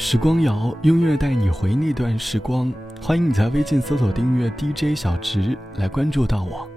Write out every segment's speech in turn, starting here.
时光谣，音乐带你回那段时光。欢迎你在微信搜索订阅 DJ 小直来关注到我。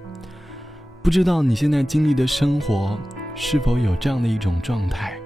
不知道你现在经历的生活是否有这样的一种状态？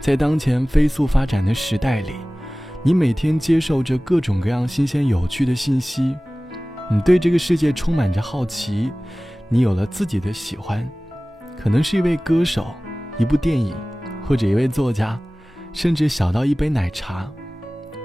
在当前飞速发展的时代里，你每天接受着各种各样新鲜有趣的信息，你对这个世界充满着好奇，你有了自己的喜欢，可能是一位歌手、一部电影，或者一位作家，甚至小到一杯奶茶。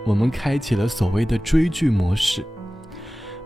我们开启了所谓的追剧模式。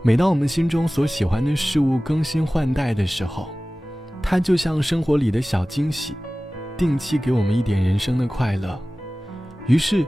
每当我们心中所喜欢的事物更新换代的时候，它就像生活里的小惊喜，定期给我们一点人生的快乐。于是，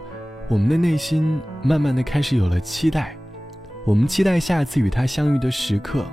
我们的内心慢慢的开始有了期待。我们期待下次与他相遇的时刻。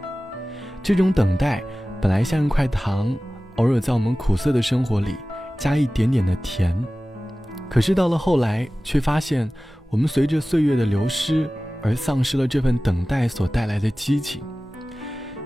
这种等待本来像一块糖，偶尔在我们苦涩的生活里加一点点的甜。可是到了后来，却发现。我们随着岁月的流失而丧失了这份等待所带来的激情。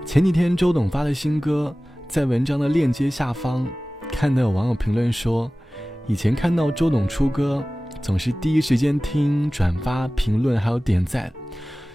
前几天周董发的新歌，在文章的链接下方，看到有网友评论说，以前看到周董出歌，总是第一时间听、转发、评论还有点赞，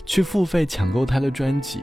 去付费抢购他的专辑。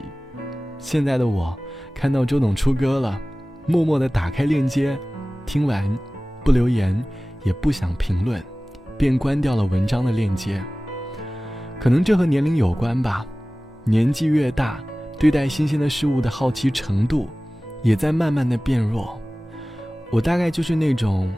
现在的我，看到周董出歌了，默默的打开链接，听完，不留言，也不想评论。便关掉了文章的链接。可能这和年龄有关吧，年纪越大，对待新鲜的事物的好奇程度，也在慢慢的变弱。我大概就是那种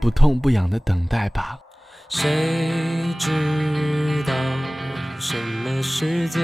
不痛不痒的等待吧。谁知道什么时间？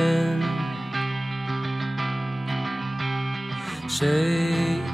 谁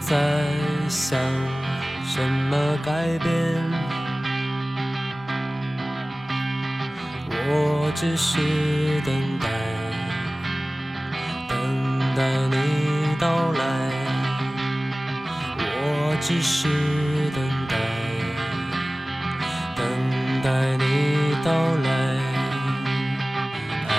在想什么改变？我只是等待，等待你到来。我只是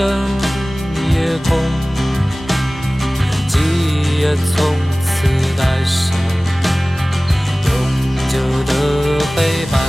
夜空记忆也从此带上永久的黑白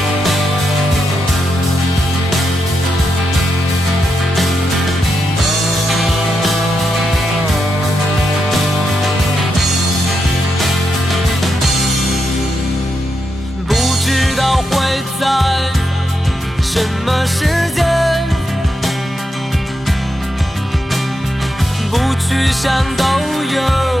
去向都有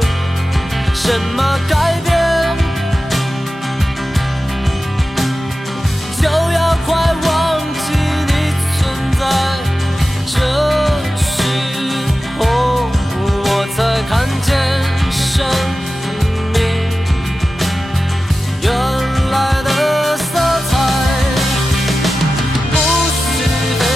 什么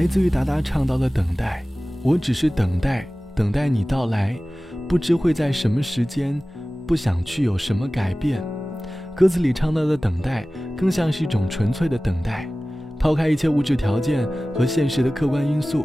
来自于达达唱到的等待，我只是等待，等待你到来，不知会在什么时间，不想去有什么改变。歌词里唱到的等待，更像是一种纯粹的等待，抛开一切物质条件和现实的客观因素，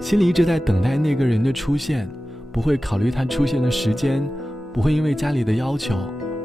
心里一直在等待那个人的出现，不会考虑他出现的时间，不会因为家里的要求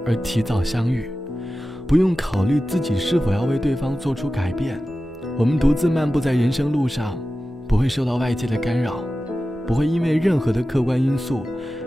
而提早相遇，不用考虑自己是否要为对方做出改变。我们独自漫步在人生路上，不会受到外界的干扰，不会因为任何的客观因素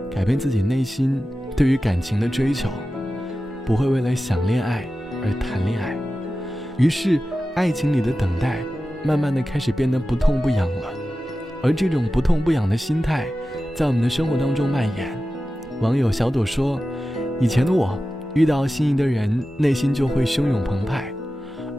改变自己内心对于感情的追求，不会为了想恋爱而谈恋爱。于是，爱情里的等待慢慢的开始变得不痛不痒了。而这种不痛不痒的心态，在我们的生活当中蔓延。网友小朵说：“以前的我遇到心仪的人，内心就会汹涌澎湃，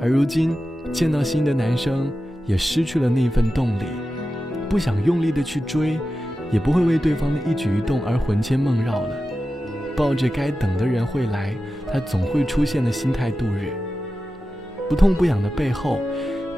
而如今……”见到心仪的男生，也失去了那份动力，不想用力的去追，也不会为对方的一举一动而魂牵梦绕了。抱着该等的人会来，他总会出现的心态度日。不痛不痒的背后，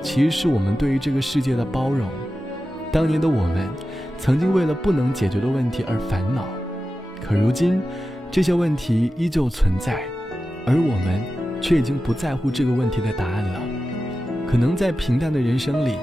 其实是我们对于这个世界的包容。当年的我们，曾经为了不能解决的问题而烦恼，可如今，这些问题依旧存在，而我们却已经不在乎这个问题的答案了。可能在平淡的人生里，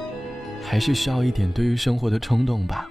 还是需要一点对于生活的冲动吧。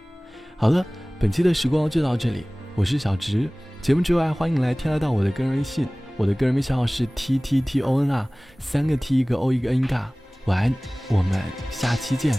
好了，本期的时光就到这里，我是小植。节目之外，欢迎来添加到我的个人微信，我的个人微信号是 t t t o n 啊三个 t 一个 o 一个 n 嘎。晚安，我们下期见。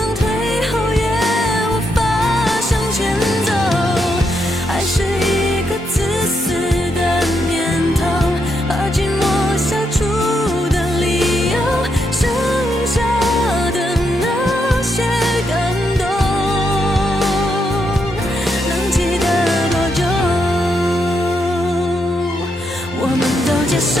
手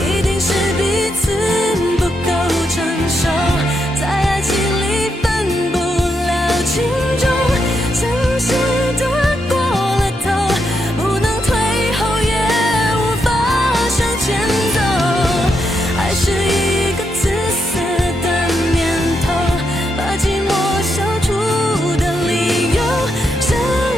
一定是彼此